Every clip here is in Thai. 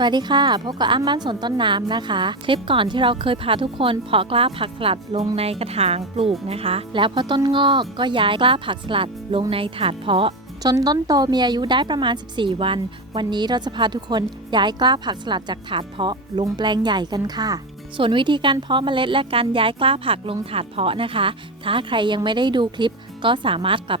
สวัสดีค่ะ พบกับอ้ำบ้านสวนต้นน้ำนะคะ คลิปก่อนที่เราเคยพาทุกคนเพาะกล้าผักสลัดลงในกระถางปลูกนะคะ แล้วพอต้นงอกก็ย้ายกล้าผักสลัดลงในถาดเพาะ จนต้นโตมีอายุได้ประมาณ 14 วัน วันนี้เราจะพาทุกคนย้ายกล้าผักสลัดจากถาดเพาะลงแปลงใหญ่กันค่ะ ส่วนวิธีการเพาะเมล็ดและการย้ายกล้าผักลงถาดเพาะนะคะ ถ้าใครยังไม่ได้ดูคลิป ก็สามารถกลับ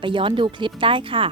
ไปย้อนดูคลิปได้ค่ะ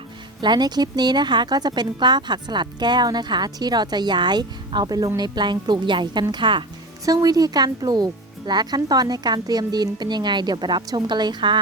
และในคลิปนี้นะคะก็จะเป็นกล้าผักสลัดแก้วนะคะ ที่เราจะย้ายเอาไปลงในแปลงปลูกใหญ่กันค่ะ ซึ่งวิธีการปลูกและขั้นตอนในการเตรียมดินเป็นยังไงเดี๋ยวไปรับชมกันเลยค่ะ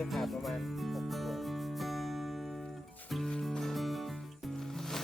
จะขาดประมาณหกตัว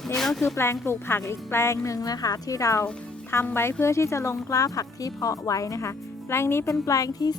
นี่ก็คือแปลงปลูกผักอีกแปลงหนึ่งนะคะ ที่เรา ทำไว้เพื่อที่จะลงกล้าผักที่เพาะไว้นะคะ แปลงนี้เป็นแปลงที่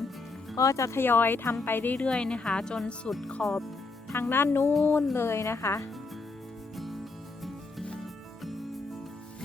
3 ก็จะทยอยทำไปเรื่อยๆนะคะ จนสุดขอบทางด้านนู้นเลยนะคะ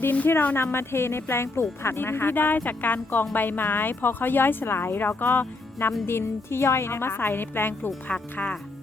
ดินที่เรานำมาเทในแปลงปลูกผักนะคะที่ได้จากการกองใบไม้ พอเขาย่อยสลายเราก็นำดินที่ย่อยเอามาใส่ในแปลงปลูกผักค่ะ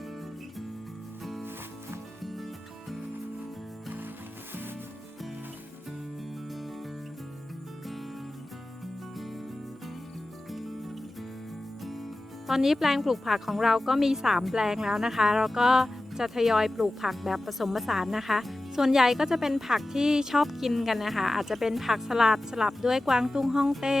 ตอนนี้แปลงปลูกผักของเราก็มี 3 แปลงแล้วนะคะ แล้วก็จะทยอยปลูกผักแบบผสมผสานนะคะ ส่วนใหญ่ก็จะเป็นผักที่ชอบกินกันนะคะ อาจจะเป็นผักสลัดสลับด้วยกวางตุ้งฮ่องเต้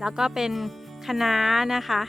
แล้วก็เป็นคะน้านะคะ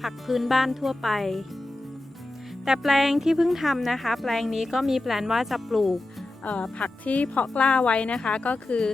ผักพื้นบ้านทั่วไป แต่แปลงที่เพิ่งทำนะคะ แปลงนี้ก็มีแปลนว่าจะปลูกผักที่เพาะกล้าไว้นะคะ ก็คือ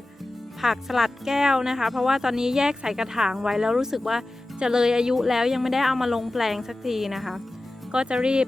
ผักสลัดแก้วนะคะ เพราะว่าตอนนี้แยกใส่กระถางไว้แล้วรู้สึกว่าจะเลยอายุแล้วยังไม่ได้เอามาลงแปลงสักทีนะคะ ก็จะรีบ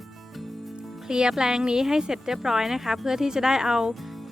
เคลียร์แปลงนี้ให้เสร็จเรียบร้อยนะคะ เพื่อที่จะได้เอา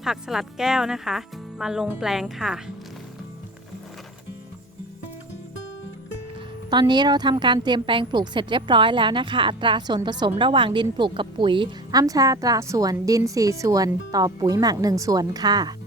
ผักสลัดแก้วนะคะ มาลงแปลงค่ะ ตอนนี้เราทำการเตรียมแปลงปลูกเสร็จเรียบร้อยแล้วนะคะ อัตราส่วนผสมระหว่างดินปลูกกับปุ๋ยอ้ำชาอัตราส่วนดิน 4 ส่วน ต่อปุ๋ยหมัก 1 ส่วนค่ะ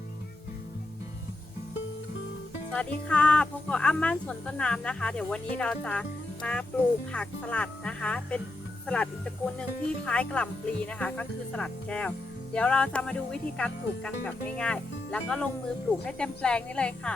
ดีค่ะพบกับอ้ำบ้านสวนต้นน้ำนะคะ เดี๋ยววันนี้เราจะมาปลูกผักสลัดนะคะ เป็นสลัดอีกตระกูลหนึ่งที่คล้ายกล่ำปลีนะคะ ก็คือสลัดแก้ว เดี๋ยวเราจะมาดูวิธีการปลูกกันแบบง่ายๆ แล้วก็ลงมือปลูกให้เต็มแปลงนี่เลยค่ะ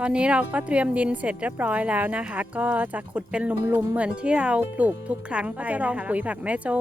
ตอนนี้เราก็เตรียมดินเสร็จเรียบร้อยแล้วนะคะ ก็จะขุดเป็นหลุมๆเหมือนที่เราปลูกทุกครั้งไปนะคะก็จะรองปุ๋ยผักแม่โจ้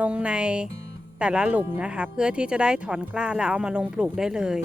ลงในแต่ละหลุมนะคะ เพื่อที่จะได้ถอนกล้าแล้วเอามาลงปลูกได้เลย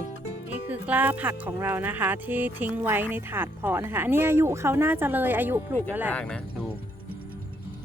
นี่คือกล้าผักของเรานะคะ ที่ทิ้งไว้ในถาดเพาะนะคะ อันนี้อายุเขาน่าจะเลยอายุปลูกแล้วแหละรากนะดู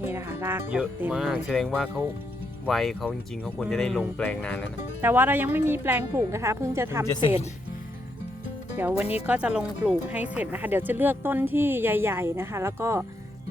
นี่นะคะรากเยอะต็มากเลยแสดงว่าเขาวัยเขาจริงๆเขาควรจะได้อืมลงแปลงนานแล้วนะแต่ว่าเรายังไม่มีแปลงปลูกนะคะ เพิ่งจะทำเพิ่งจะเสร็จเสร็จ เดี๋ยววันนี้ก็จะลงปลูกให้เสร็จนะคะ เดี๋ยวจะเลือกต้นที่ใหญ่ ๆนะคะ แล้วก็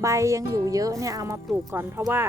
ใบยังอยู่เยอะเนี่ยเอามาปลูกก่อน เพราะว่า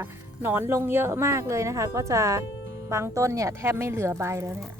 หนอนลงเยอะมากเลยนะคะ ก็จะบางต้นเนี่ยแทบไม่เหลือใบแล้วเนี่ย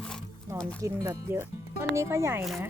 หนอนกินแบบเยอะ ต้นนี้ก็ใหญ่นะ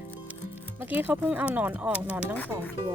เมื่อกี้เขาเพิ่งเอาหนอนออกหนอนตั้งสองตัว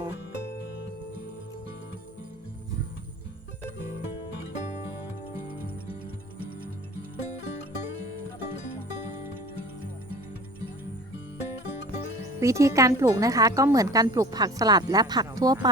วิธีการปลูกนะคะก็เหมือนการปลูกผักสลัดและผักทั่วไป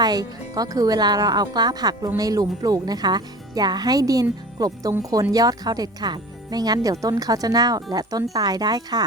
ก็คือเวลาเราเอากล้าผักลงในหลุมปลูกนะคะ อย่าให้ดินกลบตรงโคนยอดเขาเด็ดขาด ไม่งั้นเดี๋ยวต้นเขาจะเน่าและต้นตายได้ค่ะ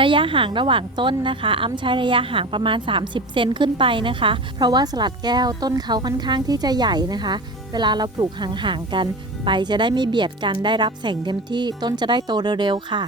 ระยะห่างระหว่างต้นนะคะ อ้ำใช้ระยะห่างประมาณ 30 เซนขึ้นไปนะคะ เพราะว่าสลัดแก้วต้นเขาค่อนข้างที่จะใหญ่นะคะ เวลาเราปลูกห่างๆกัน ใบจะได้ไม่เบียดกันได้รับแสงเต็มที่ต้นจะได้โตเร็วๆค่ะ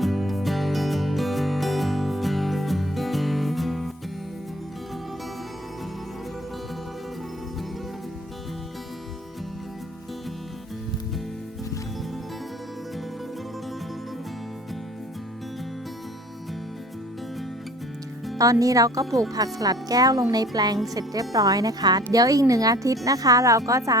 ตอนนี้เราก็ปลูกผักสลัดแก้วลงในแปลงเสร็จเรียบร้อยนะคะ เดี๋ยวอีกหนึ่งอาทิตย์นะคะ เราก็จะ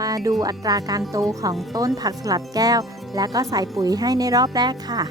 มาดูอัตราการโตของต้นผักสลัดแก้ว แล้วก็ใส่ปุ๋ยให้ในรอบแรกค่ะ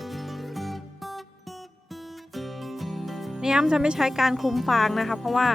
นี่อ้ำจะไม่ใช้การคลุมฟางนะคะ เพราะว่า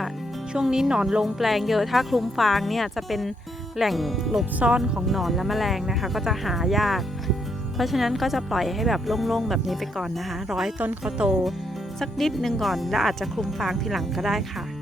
ช่วงนี้หนอนลงแปลงเยอะถ้าคลุมฟางเนี่ยจะเป็นแหล่งหลบซ่อนของหนอนและแมลงนะคะ ก็จะหายาก เพราะฉะนั้นก็จะปล่อยให้แบบโล่งๆแบบนี้ไปก่อนนะคะ ร้อยต้นเขาโต สักนิดนึงก่อน แล้วอาจจะคลุมฟางทีหลังก็ได้ค่ะ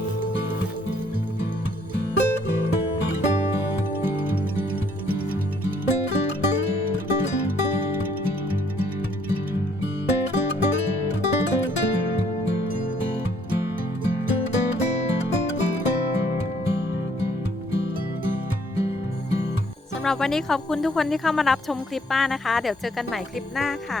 หรับวันนี้ขอบคุณทุกคนที่เข้ามารับชมคลิปป้านะคะ เดี๋ยวเจอกันใหม่คลิปหน้าค่ะ